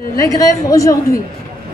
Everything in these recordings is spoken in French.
La grève aujourd'hui.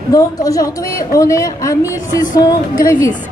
Donc aujourd'hui, on est à 1600 grévistes.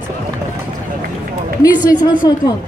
1650.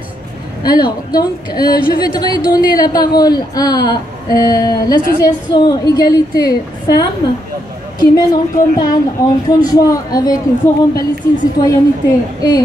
Alors, donc, euh, je voudrais donner la parole à euh, l'association Égalité Femmes qui mène en campagne en conjoint avec le Forum Palestine Citoyenneté et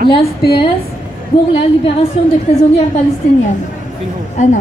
l'AFPS pour la libération des prisonnières palestiniennes. Anna.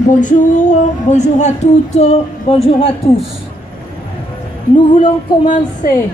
Bonjour, bonjour à toutes, bonjour à tous. Nous voulons commencer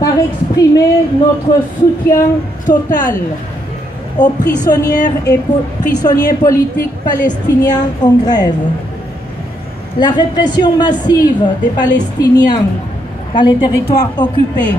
par exprimer notre soutien total aux prisonnières et prisonniers politiques palestiniens en grève. La répression massive des Palestiniens dans les territoires occupés,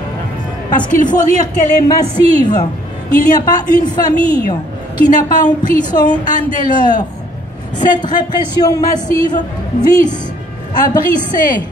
parce qu'il faut dire qu'elle est massive. Il n'y a pas une famille qui n'a pas en prison un des leurs. Cette répression massive vise à briser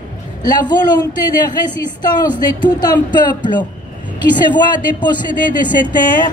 la volonté de résistance de tout un peuple qui se voit dépossédé de ses terres,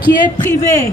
qui est privé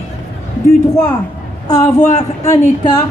du droit à avoir un État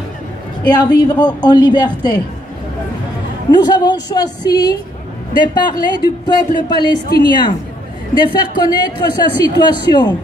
et à vivre en liberté. Nous avons choisi de parler du peuple palestinien, de faire connaître sa situation,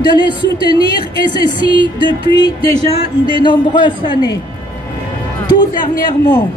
de le soutenir et ceci depuis déjà de nombreuses années. Tout dernièrement,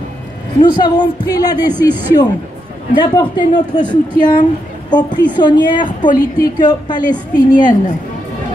nous avons pris la décision d'apporter notre soutien aux prisonnières politiques palestiniennes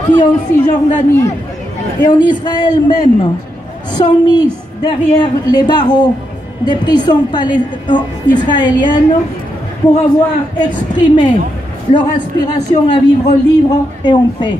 qui en Cisjordanie et en Israël même sont mises derrière les barreaux des prisons israéliennes pour avoir exprimé leur aspiration à vivre libre et en paix.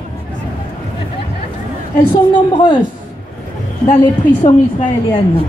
Elles sont nombreuses dans les prisons israéliennes.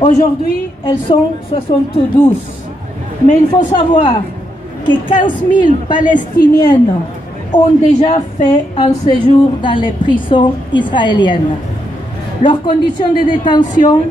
Aujourd'hui, elles sont 72. Mais il faut savoir que 15 000 Palestiniennes ont déjà fait un séjour dans les prisons israéliennes. Leurs conditions de détention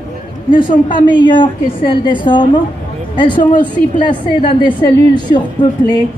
ne sont pas meilleures que celles des hommes. Elles sont aussi placées dans des cellules surpeuplées.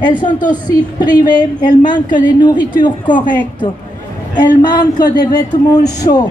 Elles sont aussi privées, elles manquent de nourriture correcte. Elles manquent de vêtements chauds,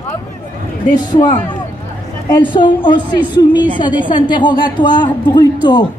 des soins. Elles sont aussi soumises à des interrogatoires brutaux,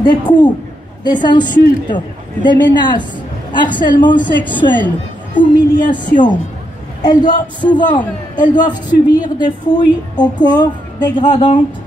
des coups, des insultes, des menaces, harcèlement sexuel, humiliation. Elles doivent souvent, elles doivent subir des fouilles au corps dégradantes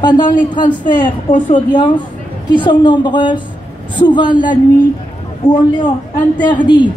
pendant les transferts aux audiences qui sont nombreuses, souvent la nuit, où on leur interdit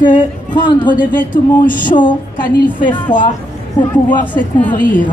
de prendre des vêtements chauds quand il fait froid pour pouvoir se couvrir.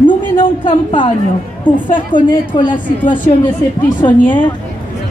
Nous menons campagne pour faire connaître la situation de ces prisonnières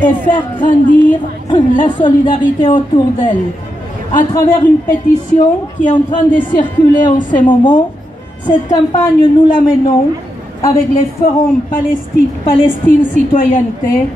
et faire grandir la solidarité autour d'elles. À travers une pétition qui est en train de circuler en ce moment, cette campagne nous la menons avec les forums Palestine, Citoyenneté,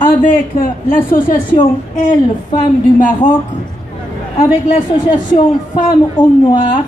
avec l'association Elle Femmes du Maroc, avec l'association Femmes au Noir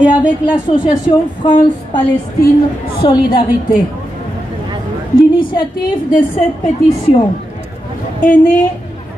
et avec l'association France-Palestine Solidarité. L'initiative de cette pétition est née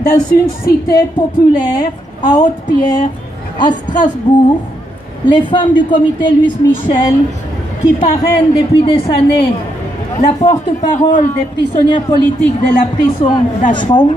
dans une cité populaire à Haute-Pierre, à Strasbourg, les femmes du comité Louis Michel, qui parrainent depuis des années la porte-parole des prisonniers politiques de la prison d'Ashron,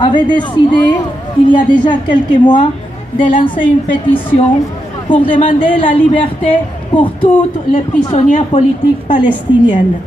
avaient décidé, il y a déjà quelques mois, de lancer une pétition pour demander la liberté pour toutes les prisonnières politiques palestiniennes.